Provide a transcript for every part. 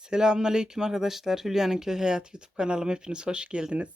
Selamünaleyküm arkadaşlar. Hülya'nın Köy Hayatı YouTube kanalıma hepiniz hoş geldiniz.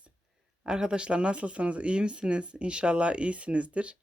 Arkadaşlar nasılsınız? İyi misiniz? İnşallah iyisinizdir.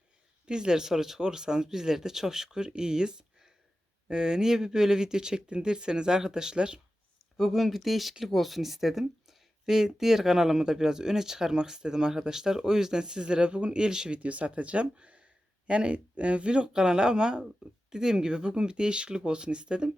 Bizleri soracak olursanız bizler de çok şükür iyiyiz. Ee, niye bir böyle video çektin derseniz arkadaşlar bugün bir değişiklik olsun istedim. Ve diğer kanalımı da biraz öne çıkarmak istedim arkadaşlar. O yüzden sizlere bugün el işi videosu atacağım. Yani e, vlog kanalı ama dediğim gibi bugün bir değişiklik olsun istedim.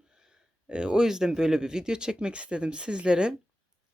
O yüzden böyle bir video çekmek istedim sizlere.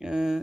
E,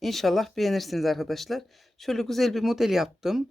inşallah beğenirsiniz arkadaşlar. Şöyle güzel bir model yaptım.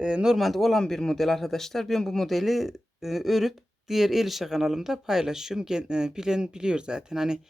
Normalde olan bir model arkadaşlar. Ben bu modeli örüp diğer el işi kanalımda paylaşıyorum. Bilen biliyor zaten. Hani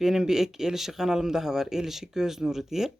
benim bir ek el işi kanalım daha var. El işi göz nuru diye.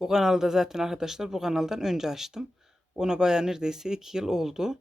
Bu kanalda zaten arkadaşlar bu kanaldan önce açtım. Ona baya neredeyse 2 yıl oldu.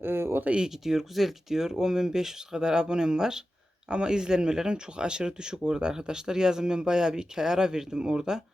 Ee, o da iyi gidiyor, güzel gidiyor. 10.500 kadar abonem var. Ama izlenmelerim çok aşırı düşük orada arkadaşlar. Yazın ben bayağı bir iki ay ara verdim orada.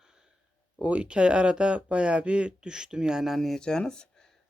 O iki ay arada bayağı bir düştüm yani anlayacağınız.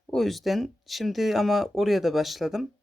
O yüzden şimdi ama oraya da başladım.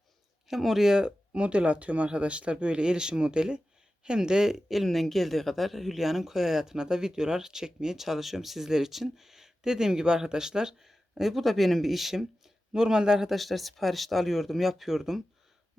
Hem oraya model atıyorum arkadaşlar böyle el işi modeli. Hem de elimden geldiği kadar Hülya'nın köy hayatına da videolar çekmeye çalışıyorum sizler için. Dediğim gibi arkadaşlar e, bu da benim bir işim. Normalde arkadaşlar siparişte alıyordum, yapıyordum.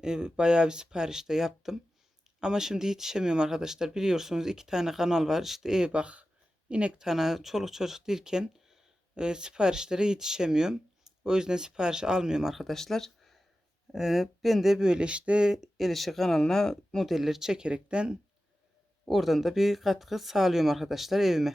E, bayağı bir siparişte yaptım. Ama şimdi yetişemiyorum arkadaşlar. Biliyorsunuz iki tane kanal var. İşte ev bak, inek tane, çoluk çocuk derken e, siparişlere yetişemiyorum. O yüzden sipariş almıyorum arkadaşlar. E, ben de böyle işte el işi kanalına modelleri çekerekten oradan da bir katkı sağlıyorum arkadaşlar evime.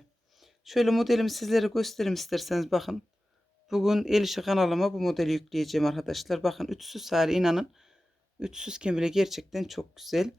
Şöyle modelimi sizlere göstereyim isterseniz bakın. Bugün el işi kanalıma bu modeli yükleyeceğim arkadaşlar. Bakın ütüsüz hali inanın. Ütüsüzken bile gerçekten çok güzel.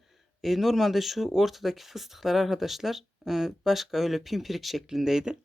E, normalde şu ortadaki fıstıklar arkadaşlar e, başka öyle pimpirik şeklindeydi.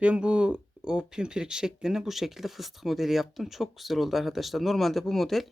Ben bu o pimpirik şeklini bu şekilde fıstık modeli yaptım. Çok güzel oldu arkadaşlar. Normalde bu model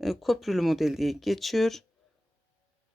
e, köprülü model diye geçiyor.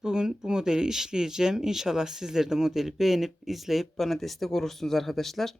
Bugün bu modeli işleyeceğim. İnşallah sizler de modeli beğenip izleyip bana destek olursunuz arkadaşlar.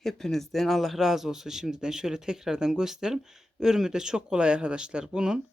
Hepinizden Allah razı olsun şimdiden. Şöyle tekrardan göstereyim. Örümü de çok kolay arkadaşlar bunun.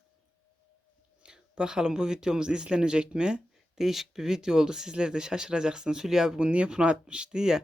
Bakalım bu videomuz izlenecek mi? Değişik bir video oldu. Sizler de şaşıracaksınız. Hülya bugün niye bunu atmış diye.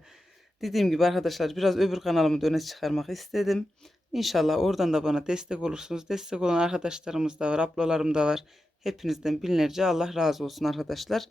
Dediğim gibi arkadaşlar biraz öbür kanalımı da çıkarmak istedim. İnşallah oradan da bana destek olursunuz. Destek olan arkadaşlarımız da var. Ablalarım da var. Hepinizden binlerce Allah razı olsun arkadaşlar.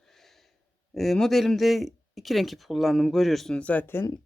E, modelimde iki renk ip kullandım. Görüyorsunuz zaten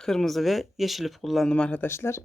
kırmızı ve yeşil ip kullandım arkadaşlar.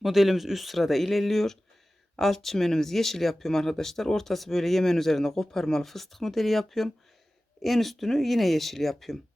Modelimiz üst sırada ilerliyor. Alt çimenimiz yeşil yapıyorum arkadaşlar. Ortası böyle yemen üzerinde koparmalı fıstık modeli yapıyorum. En üstünü yine yeşil yapıyorum.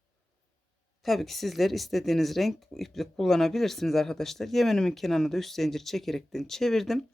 Tabii ki sizler istediğiniz renk iplik kullanabilirsiniz arkadaşlar. Yemenimin kenarına da üst zincir çekerekten çevirdim.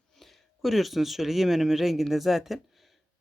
Görüyorsunuz şöyle yemenimin renginde zaten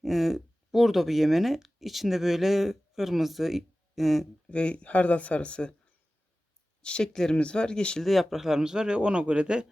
e, bordo bir yemeni. içinde böyle kırmızı e, ve hardal sarısı çiçeklerimiz var. Yeşilde yapraklarımız var ve ona göre de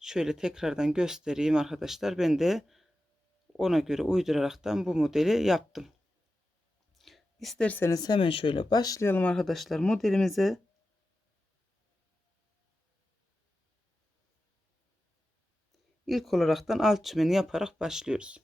şöyle tekrardan göstereyim arkadaşlar. Ben de ona göre uyduraraktan bu modeli yaptım. İsterseniz hemen şöyle başlayalım arkadaşlar modelimize. İlk olaraktan alt çimeni yaparak başlıyoruz.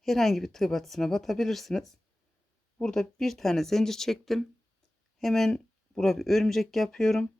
Herhangi bir tığ batısına batabilirsiniz. Burada bir tane zincir çektim. Hemen Buraya bir örümcek yapıyorum.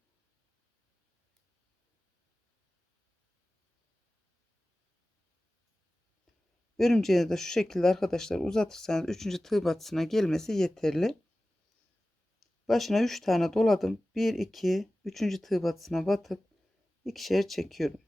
Örümceği de şu şekilde arkadaşlar uzatırsanız 3. tığ batısına gelmesi yeterli. Başına 3 tane doladım. 1 2 3. tığ batısına batıp ikişer çekiyorum.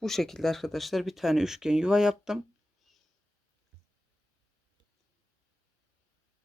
Bu şekilde arkadaşlar bir tane üçgen yuva yaptım.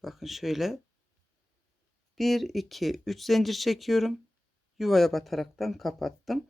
Bakın şöyle 1 2 3 zincir çekiyorum. Yuvaya bataraktan kapattım.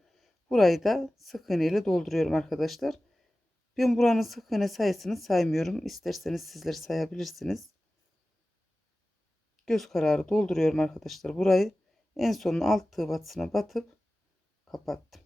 Burayı da sık iğne ile dolduruyorum arkadaşlar. Ben buranın sık iğne sayısını saymıyorum. İsterseniz sizler sayabilirsiniz. Göz kararı dolduruyorum arkadaşlar. Burayı en sonun alt tığ batısına batıp kapattım.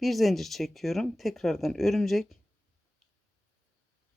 Bir zincir çekiyorum. Tekrardan örümcek.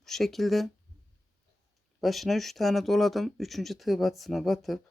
Bu şekilde. Başına 3 tane doladım. 3. tığ batısına batıp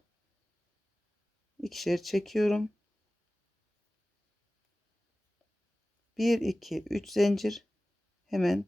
ikişer çekiyorum. 1 2 3 zincir hemen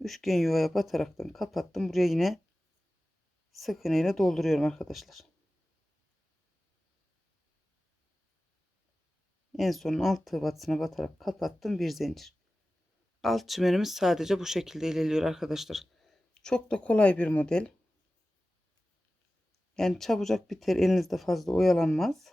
Üçgen yuvaya bataraktan kapattım. Buraya yine sık iğne ile dolduruyorum arkadaşlar. En son alt tığ batısına batarak kapattım bir zincir. Alt çimenimiz sadece bu şekilde ilerliyor arkadaşlar. Çok da kolay bir model. Yani çabucak biter elinizde fazla oyalanmaz.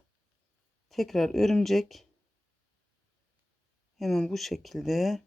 Tekrar örümcek. Hemen bu şekilde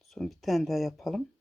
Son bir tane daha yapalım.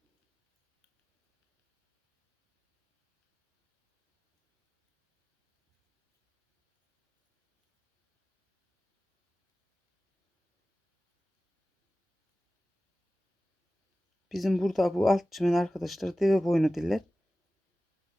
Bizim burada bu alt çimen arkadaşlar deve boynu diller.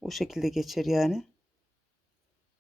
O şekilde geçer yani.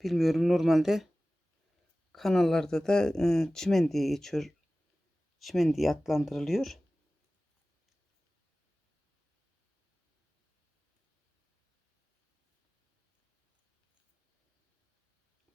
Bilmiyorum normalde kanallarda da e, çimen diye geçiyor. Çimen diye adlandırılıyor.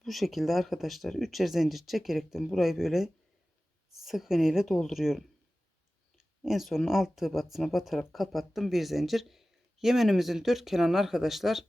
Bu şekilde arkadaşlar üçer zincir çekerekten burayı böyle sık iğne ile dolduruyorum. En sonun alt tığ batısına batarak kapattım bir zincir. Yemenimizin dört kenarını arkadaşlar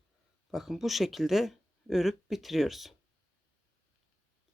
bakın bu şekilde örüp bitiriyoruz.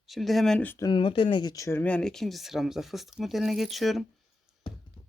Şimdi hemen üstünün modeline geçiyorum. Yani ikinci sıramıza fıstık modeline geçiyorum.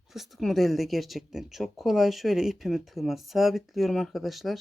Fıstık modeli de gerçekten çok kolay. Şöyle ipimi tığıma sabitliyorum arkadaşlar.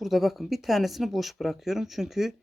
Burada bakın bir tanesini boş bırakıyorum. Çünkü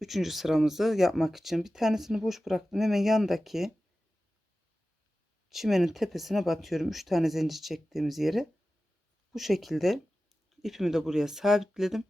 üçüncü sıramızı yapmak için bir tanesini boş bıraktım. Hemen yandaki çimenin tepesine batıyorum. Üç tane zincir çektiğimiz yere. Bu şekilde ipimi de buraya sabitledim.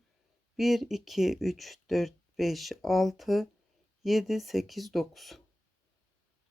1, 2, 3, 4, 5, 6, 7, 8, 9.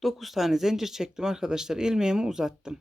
9 tane zincir çektim arkadaşlar. ilmeğimi uzattım.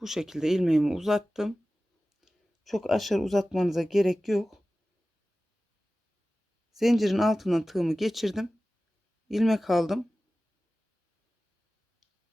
Bu şekilde ilmeğimi uzattım. Çok aşırı uzatmanıza gerek yok. Zincirin altından tığımı geçirdim. ilmek aldım.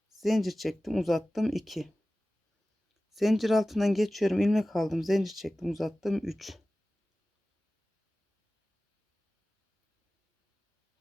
Zincir çektim, uzattım. 2. Zincir altından geçiyorum, ilmek aldım, zincir çektim, uzattım. 3.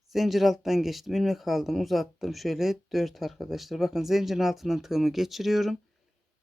Zincir alttan geçtim, ilmek aldım, uzattım. Şöyle 4 arkadaşlar. Bakın zincirin altından tığımı geçiriyorum.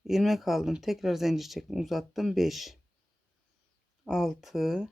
İlmek aldım. Tekrar zincir çektim uzattım. 5 6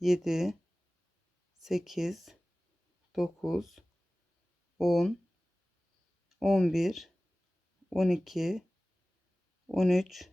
7 8 9 10 11 12 13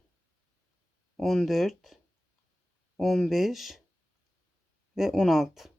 14 15 ve 16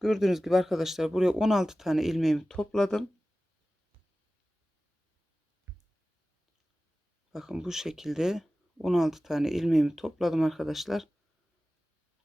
gördüğünüz gibi arkadaşlar buraya 16 tane ilmeğimi topladım Bakın bu şekilde 16 tane ilmeğimi topladım arkadaşlar.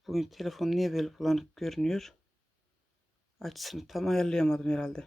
Bugün telefon niye böyle bulanık görünüyor? Açısını tam ayarlayamadım herhalde.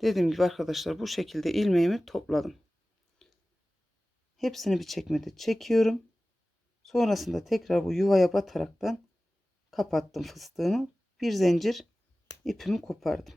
Dediğim gibi arkadaşlar bu şekilde ilmeğimi topladım. Hepsini bir çekmede çekiyorum. Sonrasında tekrar bu yuvaya bataraktan kapattım fıstığımı. Bir zincir ipimi kopardım.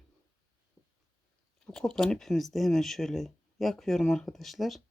Bu kopan ipimizi de hemen şöyle yakıyorum arkadaşlar.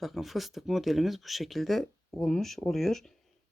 Bakın fıstık modelimiz bu şekilde olmuş oluyor.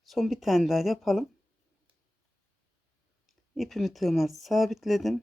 Son bir tane daha yapalım. İpimi tığıma sabitledim.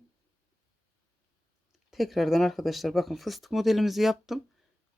Tekrardan arkadaşlar bakın fıstık modelimizi yaptım.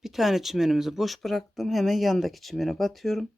Bir tane çimenimizi boş bıraktım. Hemen yandaki çimene batıyorum.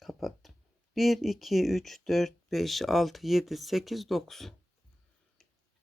Kapattım. 1, 2, 3, 4, 5, 6, 7, 8, 9.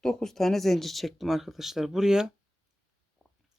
9 tane zincir çektim arkadaşlar. Buraya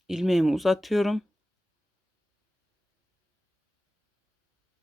ilmeğimi uzatıyorum.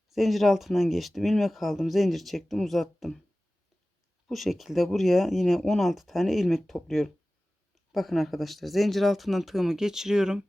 Zincir altından geçtim. ilmek aldım. Zincir çektim. Uzattım. Bu şekilde buraya yine 16 tane ilmek topluyorum. Bakın arkadaşlar zincir altından tığımı geçiriyorum.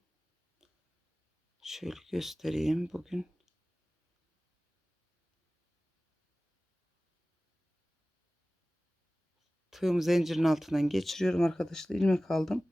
Şöyle göstereyim bugün. Tığımı zincirin altından geçiriyorum arkadaşlar. ilmek aldım.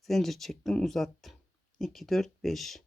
Zincir çektim uzattım. 2 4 5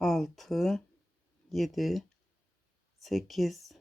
6 7 8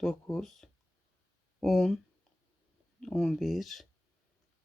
9 10 11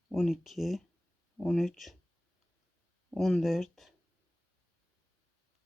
12 13 14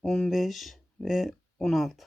15 ve 16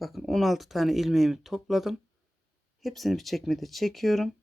bakın 16 tane ilmeğimi topladım hepsini bir çekmede çekiyorum.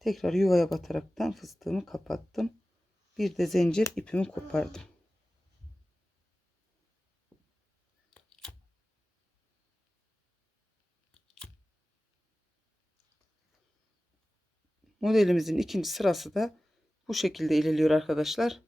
Tekrar yuvaya bataraktan fıstığımı kapattım. Bir de zincir ipimi kopardım. Modelimizin ikinci sırası da bu şekilde ilerliyor arkadaşlar.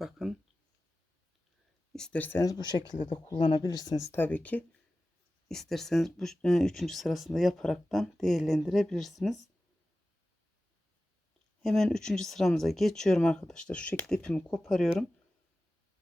Bakın. İsterseniz bu şekilde de kullanabilirsiniz tabii ki isterseniz bu e, üçüncü sırasında yaparaktan değerlendirebilirsiniz. Hemen üçüncü sıramıza geçiyorum arkadaşlar. Şu şekilde ipimi koparıyorum.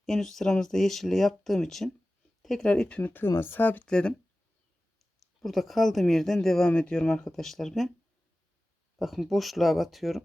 En üst sıramızda yeşille yaptığım için tekrar ipimi tığıma sabitledim. Burada kaldığım yerden devam ediyorum arkadaşlar ben. Bakın boşluğa batıyorum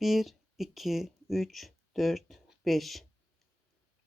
Bir, iki, üç, dört, beş.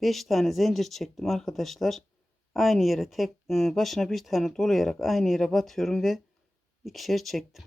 Beş tane zincir çektim arkadaşlar. Aynı yere tek e, başına bir tane dolayarak aynı yere batıyorum ve ikişer çektim.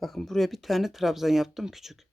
Bakın buraya bir tane trabzan yaptım küçük.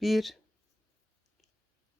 1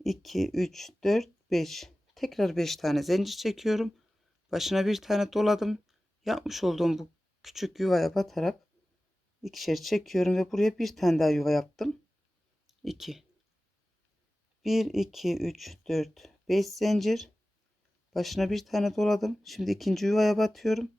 2 3 4 5 tekrar 5 tane zincir çekiyorum. Başına bir tane doladım. Yapmış olduğum bu küçük yuvaya batarak ikişer çekiyorum ve buraya bir tane daha yuva yaptım. 2 1 2 3 4 5 zincir başına bir tane doladım. Şimdi ikinci yuvaya batıyorum.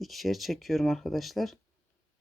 ikişer çekiyorum arkadaşlar.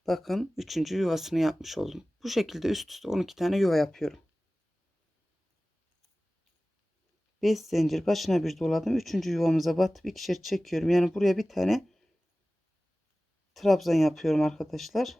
Bakın üçüncü yuvasını yapmış oldum. Bu şekilde üst üste 12 tane yuva yapıyorum. 5 zincir başına bir doladım. Üçüncü yuvamıza batıp ikişer çekiyorum. Yani buraya bir tane trabzan yapıyorum arkadaşlar.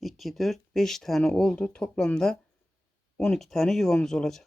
2 4 5 tane oldu. Toplamda 12 tane yuvamız olacak.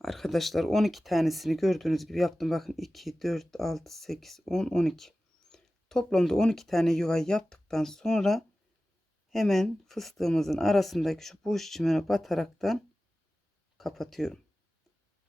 Arkadaşlar 12 tanesini gördüğünüz gibi yaptım. Bakın 2 4 6 8 10 12. Toplamda 12 tane yuva yaptıktan sonra hemen fıstığımızın arasındaki şu boş çimene bataraktan kapatıyorum.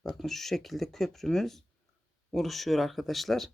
Bakın şu şekilde köprümüz oluşuyor arkadaşlar.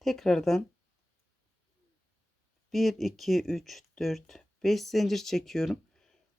Tekrardan 1 2 3 4 5 zincir çekiyorum.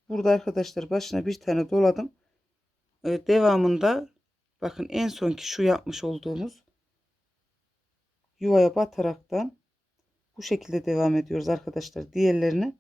Burada arkadaşlar başına bir tane doladım. Ee, devamında bakın en sonki şu yapmış olduğumuz yuvaya bataraktan bu şekilde devam ediyoruz arkadaşlar. Diğerlerini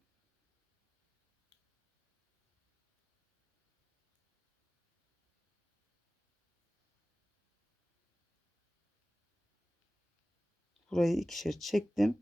burayı ikişer çektim.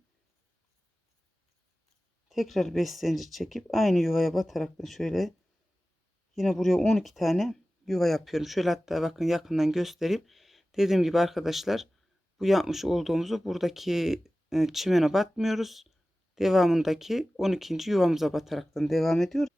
Tekrar 5 zincir çekip aynı yuvaya batarak da şöyle yine buraya 12 tane yuva yapıyorum. Şöyle hatta bakın yakından göstereyim. Dediğim gibi arkadaşlar bu yapmış olduğumuzu buradaki e, çimene batmıyoruz. Devamındaki 12. yuvamıza bataraktan devam ediyoruz.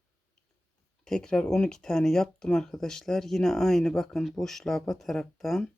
Tekrar 12 tane yaptım arkadaşlar. Yine aynı bakın boşluğa bataraktan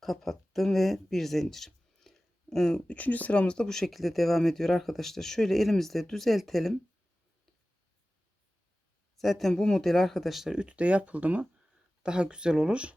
kapattım ve bir zincir. Ee, üçüncü sıramızda bu şekilde devam ediyor arkadaşlar. Şöyle elimizle düzeltelim. Zaten bu model arkadaşlar ütüde yapıldı mı daha güzel olur.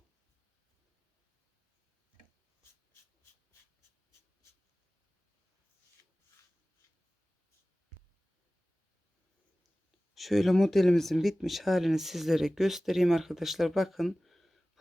Şöyle modelimizin bitmiş halini sizlere göstereyim arkadaşlar. Bakın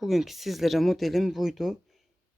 bugünkü sizlere modelim buydu.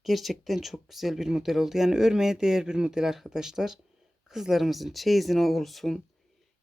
Gerçekten çok güzel bir model oldu. Yani örmeye değer bir model arkadaşlar. Kızlarımızın çeyizine olsun,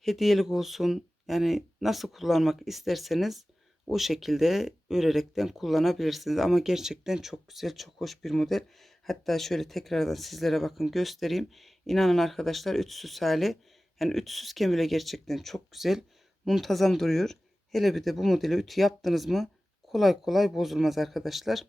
hediyelik olsun. Yani nasıl kullanmak isterseniz o şekilde örerekten kullanabilirsiniz. Ama gerçekten çok güzel, çok hoş bir model. Hatta şöyle tekrardan sizlere bakın göstereyim. İnanın arkadaşlar ütüsüz hali. Yani ütüsüzken bile gerçekten çok güzel. Muntazam duruyor. Hele bir de bu modeli ütü yaptınız mı kolay kolay bozulmaz arkadaşlar.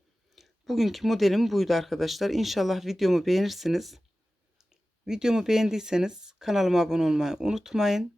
Bugünkü modelim buydu arkadaşlar. İnşallah videomu beğenirsiniz. Videomu beğendiyseniz kanalıma abone olmayı unutmayın.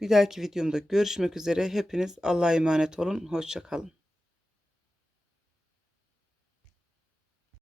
Bir dahaki videomda görüşmek üzere. Hepiniz Allah'a emanet olun. Hoşçakalın.